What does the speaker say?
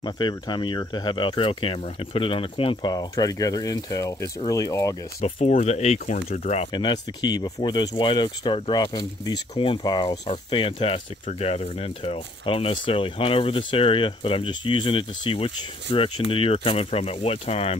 My favorite time of year to have a trail camera and put it on a corn pile, try to gather intel is early August before the acorns are dropping, And that's the key. Before those white oaks start dropping, these corn piles are fantastic for gathering intel. I don't necessarily hunt over this area, but I'm just using it to see which direction the deer are coming from at what time